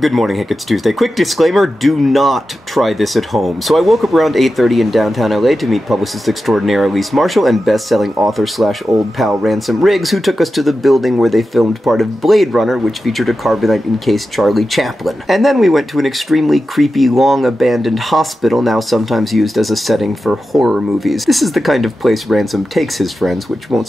Good morning, Hank. It's Tuesday. Quick disclaimer, do not try this at home. So I woke up around 8.30 in downtown LA to meet publicist extraordinaire Elise Marshall and best-selling author slash old pal Ransom Riggs, who took us to the building where they filmed part of Blade Runner, which featured a carbonite-encased Charlie Chaplin. And then we went to an extremely creepy, long-abandoned hospital, now sometimes used as a setting for horror movies. This is the kind of place Ransom takes his friends, which won't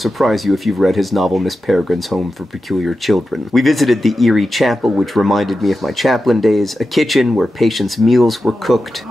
surprise you if you've read his novel Miss Peregrine's Home for Peculiar Children. We visited the eerie chapel, which reminded me of my chaplain days, a kitchen where patients' meals were oh cooked.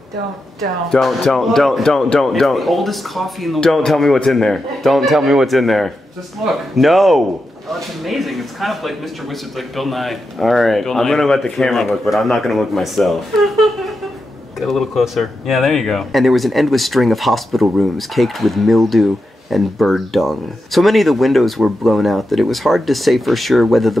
Don't, don't. Don't, don't, don't, don't, don't, don't. oldest coffee in the Don't world. tell me what's in there. Don't tell me what's in there. Just look. No! Oh, it's amazing. It's kind of like Mr. Wizard, like Bill Nye. Alright, Bill I'm gonna let the camera look, but I'm not gonna look myself. Get a little closer. Yeah, there you go. and there was an endless string of hospital rooms caked with mildew and bird dung. So many of the windows were blown out that it was hard to say for sure whether the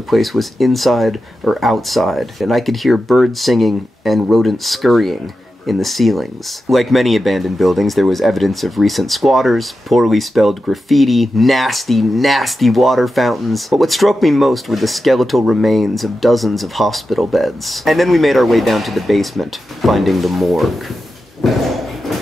place was inside or outside, and I could hear birds singing and rodents scurrying in the ceilings. Like many abandoned buildings, there was evidence of recent squatters, poorly spelled graffiti, nasty, nasty water fountains. But what struck me most were the skeletal remains of dozens of hospital beds. And then we made our way down to the basement, finding the morgue.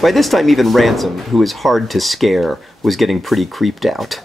By this time, even Ransom, who is hard to scare, was getting pretty creeped out.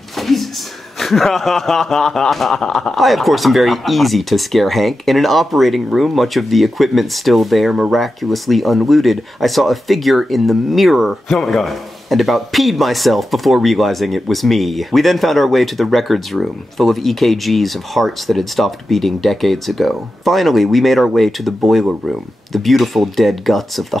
Jesus. I, of course, am very easy to scare Hank. In an operating room, much of the equipment still there, miraculously unlooted, I saw a figure in the mirror. Oh my god. And about peed myself before realizing it was me. We then found our way to the records room, full of EKGs of hearts that had stopped beating decades ago. Finally, we made our way to the boiler room, the beautiful dead guts of the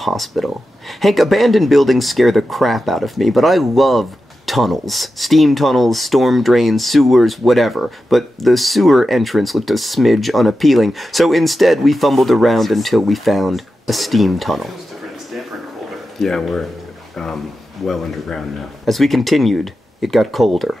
hospital. Hank, abandoned buildings scare the crap out of me, but I love tunnels. Steam tunnels, storm drains, sewers, whatever. But the sewer entrance looked a smidge unappealing, so instead we fumbled around until we found a steam tunnel. It's different. It's different, colder. Yeah, we're um, well underground now. As we continued, it got colder.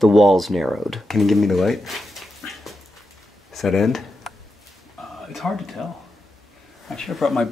The walls narrowed. Can you give me the light? Does that end? Uh, it's hard to tell. I should have brought my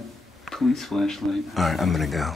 police flashlight. All right, I'm gonna go.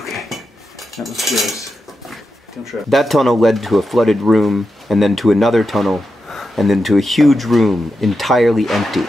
Okay. That was gross. Don't trip. That tunnel led to a flooded room, and then to another tunnel, and then to a huge room entirely empty.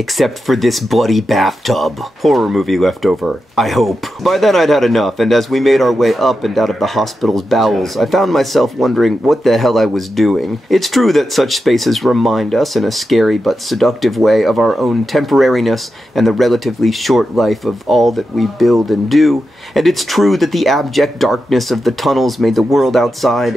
Except for this bloody bathtub. Horror movie leftover, I hope. By then I'd had enough, and as we made our way up and out of the hospital's bowels, I found myself wondering what the hell I was doing. It's true that such spaces remind us, in a scary but seductive way, of our own temporariness and the relatively short life of all that we build and do, and it's true that the abject darkness of the tunnels made the world outside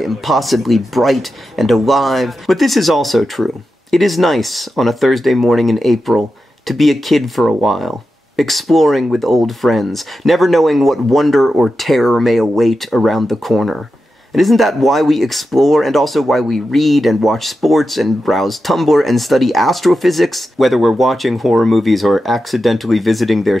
impossibly bright and alive, but this is also true. It is nice, on a Thursday morning in April, to be a kid for a while, exploring with old friends, never knowing what wonder or terror may await around the corner. And isn't that why we explore and also why we read and watch sports and browse Tumblr and study astrophysics? Whether we're watching horror movies or accidentally visiting their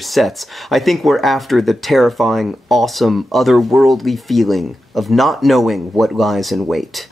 sets, I think we're after the terrifying, awesome, otherworldly feeling of not knowing what lies in wait.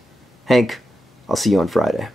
Hank, I'll see you on Friday.